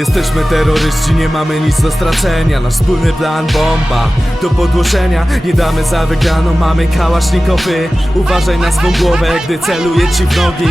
Jesteśmy terroryści, nie mamy nic do stracenia. Nasz wspólny plan bomba. Do podłożenia, nie damy za wygraną. Mamy kałasznikowy Uważaj na swą głowę, gdy celuje ci w nogi.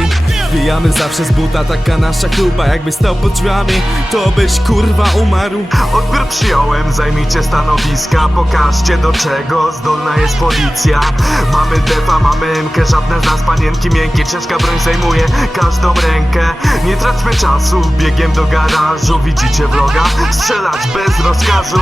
Wbijamy zawsze z buta, taka nasza kluba Jakbyś stał pod drzwiami, to byś kurwa umarł. Odbiór przyjąłem, zajmijcie stanowiska. Pokażcie do czego zdolna jest policja. Mamy defa, mamy mkę, żadne z nas panienki miękkie. Ciężka broń zajmuje każdą rękę. Nie traćmy czasu, biegiem do garażu Widzicie wroga? Strzelać bez rozkazu.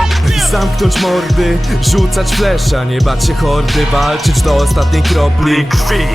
Zamknąć mordy, rzucać flesza Nie bać się hordy, walczyć do ostatniej kropli. Krwi.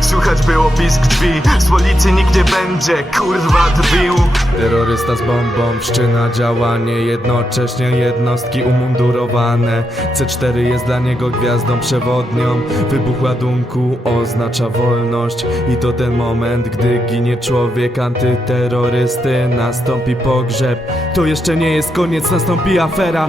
Słychać było pisk drzwi. Z policji nikt nie będzie, kurwa drwił. Terrorysta z bombą wszczyna działanie. Jednocześnie jednostki umundurowane. C4 jest dla niego gwiazdą przewodnią. Wybuch ładunku oznacza wolność. I to ten moment, gdy ginie człowiek antyterrorysty. Nastąpi pogrzeb To jeszcze nie jest koniec, nastąpi afera.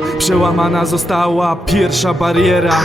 Przełamana została pierwsza bariera.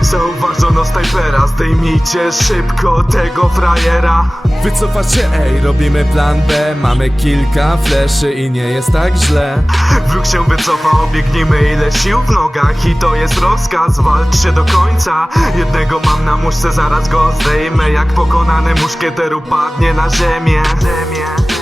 Zauważono snajpera Zdejmijcie szybko tego frajera. Wycofać się, ej, robimy plan B. Mamy kilka fleszy i nie jest tak źle. Wróg się wycofa, obiegnijmy ile sił w nogach I to jest rozkaz, walczcie do końca. Jednego mam na muszce, zaraz go zdejmę. Jak pokonany muszkieter upadnie na ziemię. Ziemię.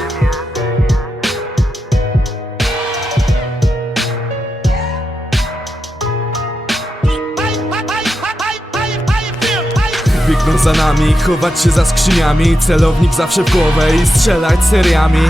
Za nami, chować się za skrzyniami. Celownik zawsze w głowę i strzelać seriami.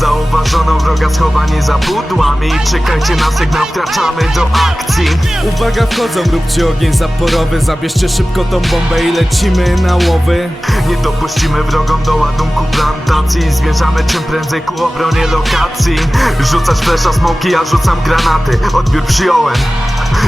Zauważono wroga schowani za pudłami. Czekajcie na sygnał, wkraczamy do akcji. Uwaga, wchodzą, róbcie ogień zaporowy. Zabierzcie szybko tą bombę i lecimy na łowy Nie dopuścimy wrogom do ładunku plantacji. Zmierzamy czym prędzej ku obronie lokacji. Rzucać flesza, smoki, ja rzucam granaty. Odbiór przyjąłem,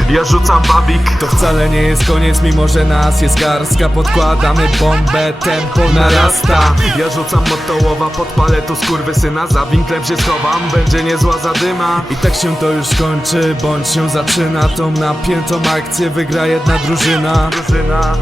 ja rzucam babik. To wcale nie jest koniec, mimo że nas jest garstka. Podkładamy bombę, tempo narasta. Ja rzucam motołowa, podpalę tu skurwysyna. Za winklem się schowam, będzie niezła zadyma. I tak się to już kończy, bądź się zaczyna. Tą napiętą akcję wygra jedna drużyna. Drużyna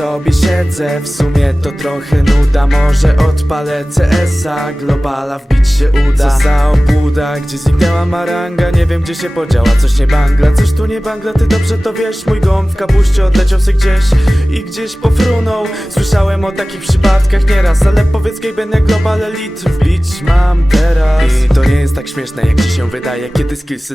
sobie siedzę, w sumie to trochę nuda. Może odpalę CS-a, globala wbić się uda. Co za obłuda, gdzie zniknęła maranga Nie wiem gdzie się podziała, coś nie bangla Coś tu nie bangla, ty dobrze to wiesz Mój gąb w kapuście odleciał se gdzieś I gdzieś pofrunął. Słyszałem o takich przypadkach nieraz Ale powiedz będę global elite Wbić mam teraz. I to nie jest tak śmieszne jak ci się wydaje. Kiedy skillsy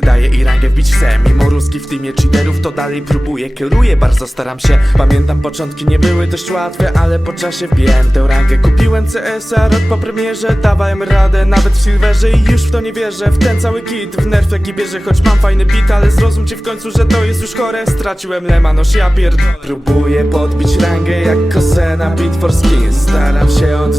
daje i rangę wbić chcę Mimo ruski w teamie cheaterów to dalej próbuję Kieruję, bardzo staram się. Pamiętam początki nie były dość łatwe Ale po czasie wbiłem tę rangę Kupiłem CS-a rok po premierze Dawałem radę. Nawet w Silverze I już w to nie wierzę. W ten cały kit w nerf jaki bierze Choć mam fajny beat Ale zrozumcie w końcu, że to jest już chore. Straciłem lema, noż ja pierd... Próbuję podbić rangę jak Kosena Beat for Skins Staram się od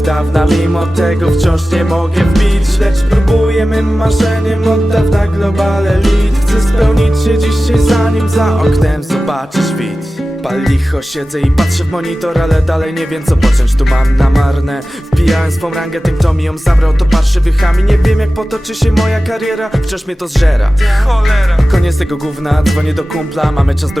dawna Mimo tego wciąż nie mogę wbić. Lecz próbuję mym marzeniem od dawna Global Elite Chcę spełnić się dzisiaj zanim za oknem zobaczysz wid Pal licho siedzę i patrzę w monitor Ale dalej nie wiem co począć. Tu mam na marne. Wbijałem swą rangę, ten kto mi ją zabrał To parszywy chami, nie wiem jak potoczy się moja kariera. Wciąż mnie to zżera. Cholera. Koniec tego gówna, dzwonię do kumpla. Mamy czas do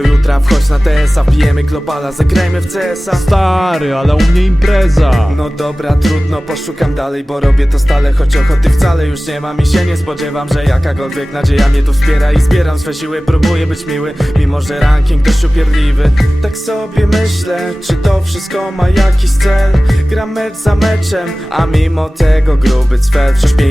jutra, wchodź na TS-a Wbijemy globala, zagrajmy w CS-a Stary, ale u mnie impreza. No dobra, trudno, poszukam dalej Bo robię to stale, choć ochoty wcale już nie mam I się nie spodziewam, że jakakolwiek nadzieja mnie tu wspiera I zbieram swe siły, próbuję być miły Mimo, że ranking dość upierdliwy Tak sobie myślę, czy to wszystko ma jakiś cel? Gram mecz za meczem, a mimo tego gruby cfel Wciąż mnie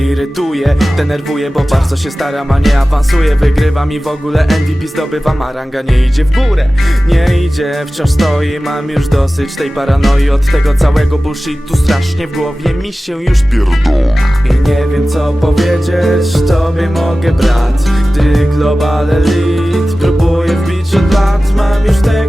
irytuje, denerwuje, bo bardzo się staram, a nie awansuję. Wygrywam i w ogóle MVP zdobywam, a ranga nie idzie w górę Nie idzie, wciąż stoi, mam już dosyć tej paranoi. Od tego całego bullshitu strasznie w głowie mi się już pierdol I nie wiem co powiedzieć, tobie mogę brat. Gdy global elite próbuję wbić od lat Mam już tego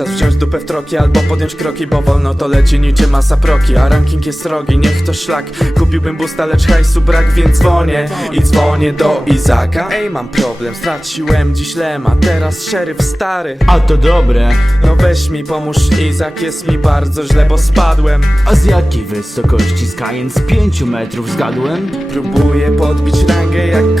dupę w troki albo podjąć kroki Bo wolno to leci niczym masa proki. A ranking jest srogi, niech to szlak. Kupiłbym busta, lecz hajsu brak Więc dzwonię i dzwonię do Izaka. Ej, mam problem, straciłem dziś lema Teraz szeryf stary. A to dobre, No weź mi pomóż Izak, jest mi bardzo źle, bo spadłem. A z jakiej wysokości skając z 5 metrów zgadłem? Próbuję podbić rangę jak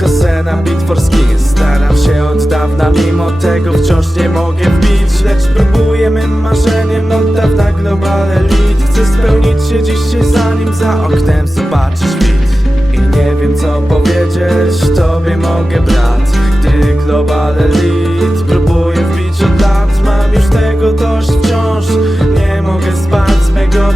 Kosena Beat for Staram się od dawna, mimo tego wciąż nie mogę wbić Lecz próbuję mym marzeniem od dawna Global Elite Chcę spełnić się dzisiaj zanim za oknem zobaczysz świt I nie wiem co powiedzieć, tobie mogę brat. Gdy Global Elite próbuję wbić od lat Mam już tego dość wciąż. Nie mogę spać z mego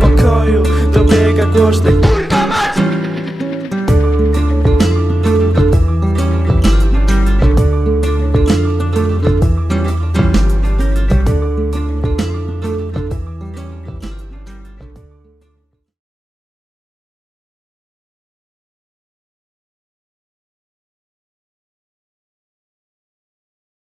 pokoju Dobiega głośny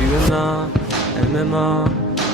Piłem na MMA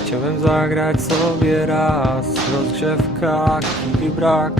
Chciałem zagrać sobie raz. Rozgrzewka, kipi brak.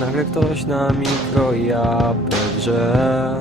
Nagle ktoś na mikro i ja że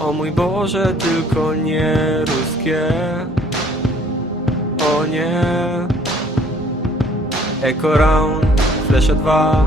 O mój Boże, tylko nie ruskie. O nie. Eco Round, Flesze 2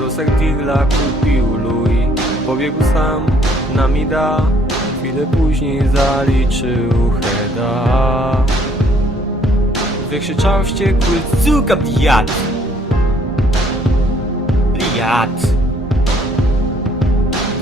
Rusek Digla kupił Louis. Pobiegł sam na mida Chwilę później zaliczył heada Wykrzyczał wściekły Zuka bliat Bliat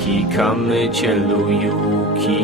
Kikamy cię luju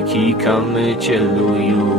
Kikamy cię luju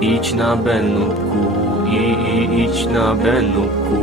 Idź na benutku I, i idź na benutku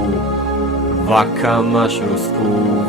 Waka masz rusku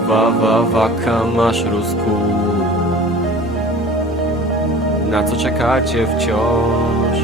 Wa, wa, waka masz rusku na co czekacie wciąż?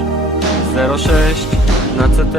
06 na CT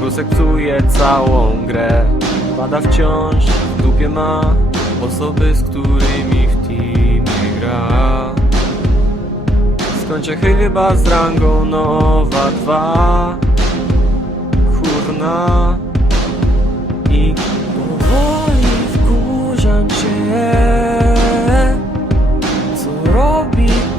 Rusek psuje całą grę. Pada wciąż, w dupie ma Osoby, z którymi w teamie gra. Skończę chyba z rangą nowa 2 Kurna. I powoli wkurzam się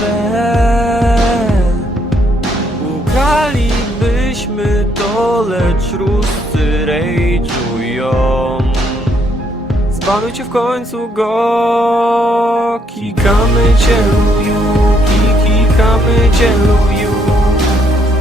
głupi cel Ugralibyśmy to, lecz ruscy rage'ują. Zbanujcie w końcu go Kikamy cię luju, ki- kikamy cię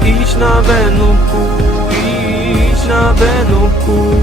Idź na Benuku, idź na Benuku.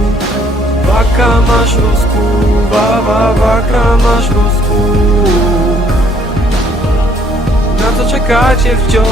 Waka masz rusku, wa, wa, waka masz rusku co czekacie wciąż?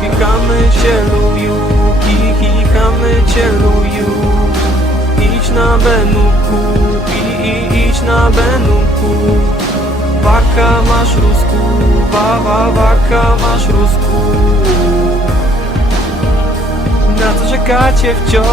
Kikamy cię luju, ki- kikamy cię luju Idź na Benuku, i, i idź na Benuku Waka masz rusku, wa, wa, waka masz rusku na co czekacie wciąż?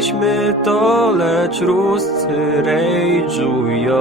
Ugralibyśmy to, lecz ruscy rage'ują.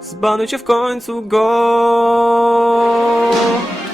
Zbanuj cię w końcu go.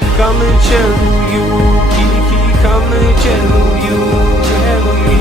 Kikamy cię luju Kiki, kikamy cię luju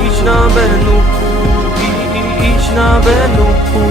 Idź na benuku i, Idź na benuku.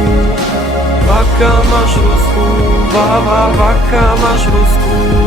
Waka masz rusku Wawa, waka masz rusku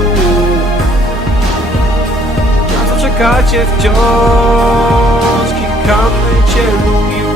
Czekacie wciąż Kikamy cię luju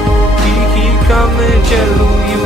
Kikamy cię luju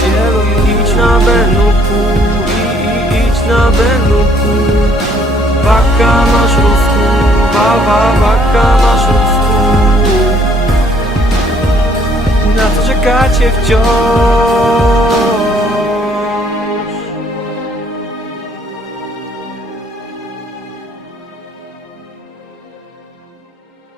Cieluju Idź na benuku i, Idź na benuku. Waka masz rusku Wawa, waka masz rusku Na co czekacie wciąż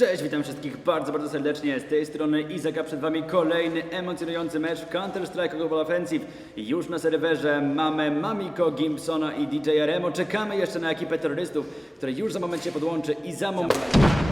Cześć, witam wszystkich bardzo, bardzo serdecznie. Z tej strony Izaka, przed Wami kolejny emocjonujący mecz w Counter-Strike Global Offensive. Już na serwerze mamy Mamiko, Gimpsona i DJ Remo. Czekamy jeszcze na ekipę terrorystów, która już za moment się podłączy i za moment...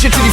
czyli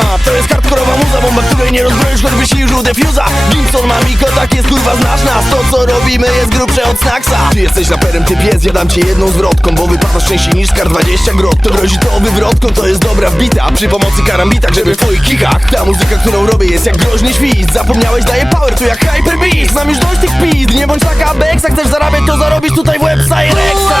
defuza. Gimson ma Miko, tak jest kurwa, znasz nas. To co robimy jest grubsze od Snacksa Ty jesteś raperem, ty pies, ja dam ci jedną zwrotką Bo wypadasz częściej niż kar 20 grot. To grozi to wywrotką, to jest dobra wbita. Przy pomocy karambita, żeby w twoich kikach Ta muzyka, którą robię jest jak groźny świst Zapomniałeś, daje power, to jak Hyper Beast Mam już dość tych pizd, nie bądź taka beksa Chcesz zarabiać, to zarobisz tutaj w website Rexa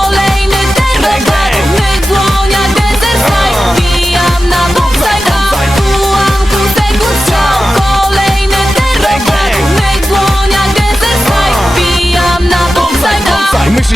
Kolejny mych dłoniach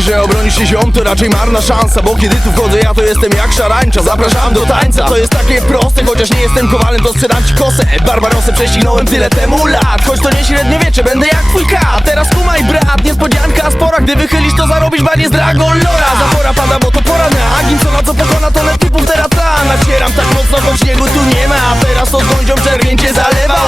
że obronisz się ziom, to raczej marna szansa Bo kiedy tu wchodzę, ja to jestem jak szarańcza. Zapraszam do tańca, to jest takie proste Chociaż nie jestem kowalem, to sprzedam ci kosę. Barbarosę prześcignąłem tyle temu lat Choć to nie średniowiecze, będę jak twój kat. Teraz kumaj brat, niespodzianka spora. Gdy wychylisz, to zarobisz banie z Dragon Lora Zapora pada, bo to pora na Agim Co na co pokona, to typów teraz ta. Nacieram tak mocno, choć niego tu nie ma. A teraz to z gądzią czerwień zalewa,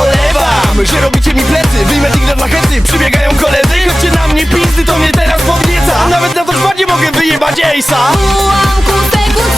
olewam Że robicie mi plecy, wyjmę na hecy. Przybiegają koledzy, chodźcie na mnie pizdy To mnie teraz podnieca, nawet na to szpadzie mogę wyjebać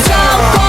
strzał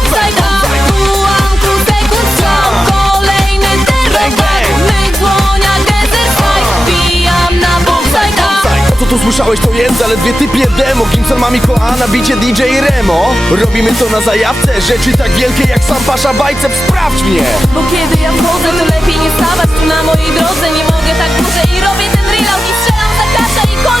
słyszałeś to jest zaledwie typie demo. Gimson ma Mikoła na bicie DJ Remo. Robimy to na zajawce, rzeczy tak wielkie jak sam pasza bajcep. Sprawdź mnie! Bo kiedy ja wchodzę, to lepiej nie stawać tu na mojej drodze. Nie mogę tak dłużej. I robię ten reload I strzelam za kasza i kolejny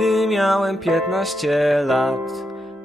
Gdy miałem 15 lat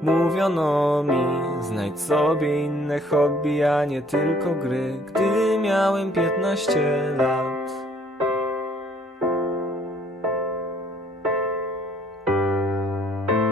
Mówiono mi Znajdź sobie inne hobby, a nie tylko gry. Gdy miałem 15 lat.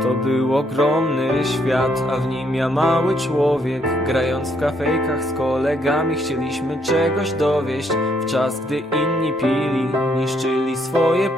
To był ogromny świat, a w nim ja mały człowiek. Grając w kafejkach z kolegami chcieliśmy czegoś dowieść. W czas, gdy inni pili, niszczyli swoje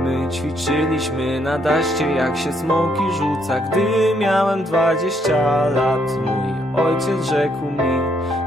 My ćwiczyliśmy na daście jak się smoki rzuca. Gdy miałem 20 lat Mój ojciec rzekł mi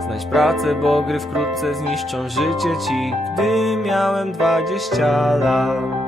Znajdź pracę, bo gry wkrótce zniszczą życie ci. Gdy miałem 20 lat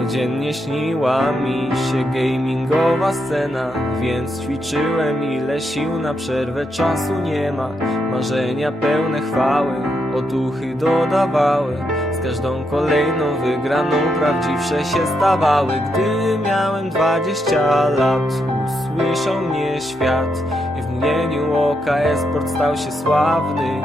Codziennie śniła mi się gamingowa scena Więc ćwiczyłem ile sił na przerwę czasu nie ma. Marzenia pełne chwały, otuchy dodawały. Z każdą kolejną wygraną prawdziwsze się stawały. Gdy miałem 20 lat usłyszał mnie świat I w mgnieniu oka esport stał się sławny.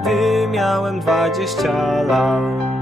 Gdy miałem 20 lat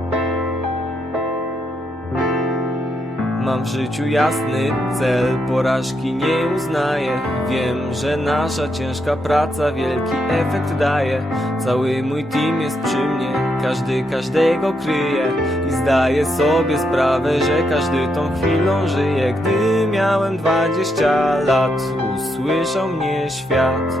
Mam w życiu jasny cel, porażki nie uznaję. Wiem, że nasza ciężka praca wielki efekt daje. Cały mój team jest przy mnie, każdy każdego kryje I zdaję sobie sprawę, że każdy tą chwilą żyje. Gdy miałem 20 lat, usłyszał mnie świat.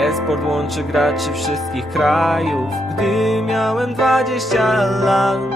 Esport łączy graczy wszystkich krajów. Gdy miałem 20 lat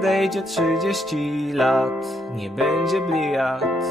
Nadejdzie 30 lat, nie będzie bliat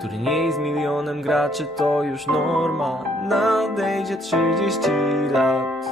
Turniej z milionem graczy to już norma. Nadejdzie 30 lat.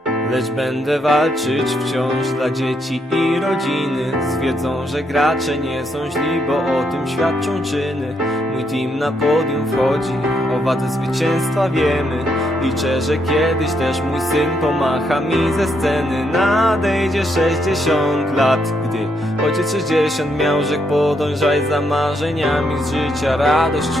Lecz będę walczyć wciąż dla dzieci i rodziny. Z wiedzą, że gracze nie są źli, bo o tym świadczą czyny Mój team na podium wchodzi, o wadze zwycięstwa wiemy. Liczę, że kiedyś też mój syn pomacha mi ze sceny. Nadejdzie 60 lat, gdy ojciec 60 miał Rzekł podążaj za marzeniami z życia radość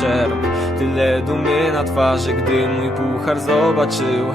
czerp. Tyle dumy na twarzy, gdy mój puchar zobaczył.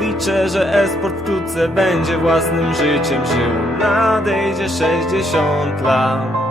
Liczę, że esport wkrótce będzie własnym życiem żył. Nadejdzie 60 lat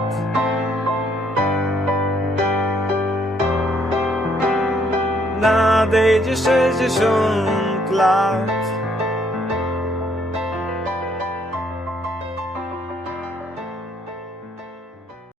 Nadejdzie 60 lat